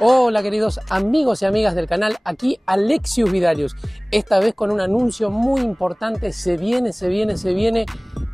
Hola queridos amigos y amigas del canal, aquí Alexius Vidarius, esta vez con un anuncio muy importante, se viene, se viene, se viene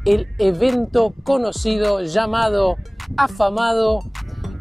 el evento conocido, llamado, afamado,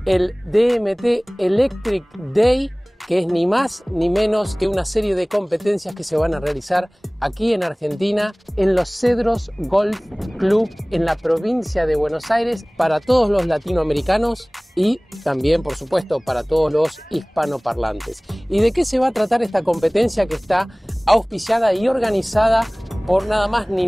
el DMT Electric Day que es ni más ni menos que una serie de competencias que se van a realizar aquí en Argentina, en los Cedros Golf Club en la provincia de Buenos Aires, para todos los latinoamericanos y también, por supuesto, para todos los hispanoparlantes. ¿Y de qué se va a tratar esta competencia que está auspiciada y organizada por nada más ni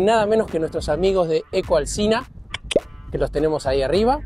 nada menos que nuestros amigos de Eco Alcina, que los tenemos ahí arriba?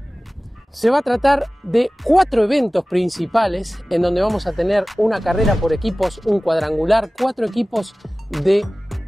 Se va a tratar de cuatro eventos principales en donde vamos a tener una carrera por equipos, un cuadrangular, cuatro equipos de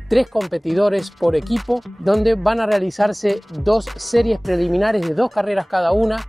tres competidores por equipo, donde van a realizarse dos series preliminares de dos carreras cada una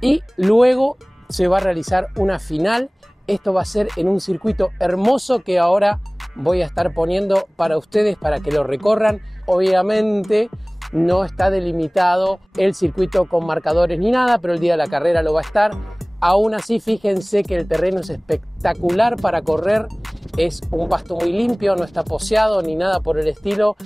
y luego se va a realizar una final. Esto va a ser en un circuito hermoso que ahora voy a estar poniendo para ustedes para que lo recorran. Obviamente no está delimitado el circuito con marcadores ni nada, pero el día de la carrera lo va a estar. Aún así, fíjense que el terreno es espectacular para correr. Es un pasto muy limpio, no está poseado ni nada por el estilo.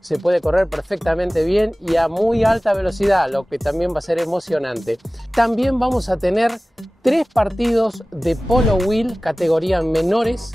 Se puede correr perfectamente bien y a muy alta velocidad, lo que también va a ser emocionante. También vamos a tener tres partidos de polo wheel categoría menores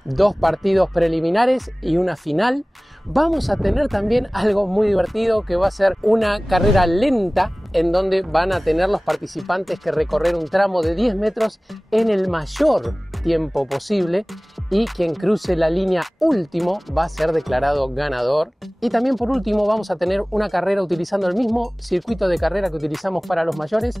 dos partidos preliminares y una final. Vamos a tener también algo muy divertido que va a ser una carrera lenta en donde van a tener los participantes que recorrer un tramo de 10 metros en el mayor tiempo posible y quien cruce la línea último va a ser declarado ganador. Y también por último vamos a tener una carrera utilizando el mismo circuito de carrera que utilizamos para los mayores,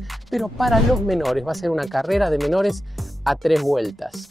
pero para los menores. Va a ser una carrera de menores a tres vueltas.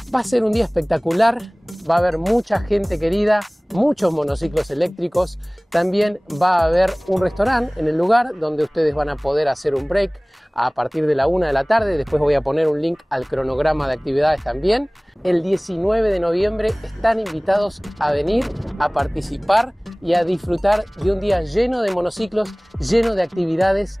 Va a ser un día espectacular, va a haber mucha gente querida, muchos monociclos eléctricos, también va a haber un restaurante en el lugar donde ustedes van a poder hacer un break a partir de la una de la tarde, después voy a poner un link al cronograma de actividades también. El 19 de noviembre están invitados a venir a participar y a disfrutar de un día lleno de monociclos, lleno de actividades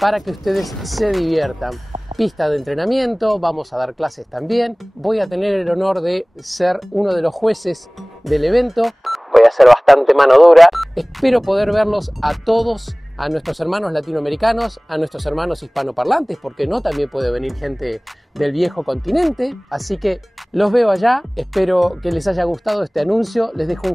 para que ustedes se diviertan pista de entrenamiento, vamos a dar clases también. Voy a tener el honor de ser uno de los jueces del evento. Voy a ser bastante mano dura. Espero poder verlos a todos a nuestros hermanos latinoamericanos, a nuestros hermanos hispanoparlantes, porque no, también puede venir gente del viejo continente. Así que los veo allá, espero que les haya gustado este anuncio, les dejo un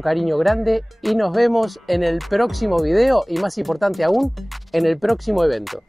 cariño grande y nos vemos en el próximo video y más importante aún, en el próximo evento.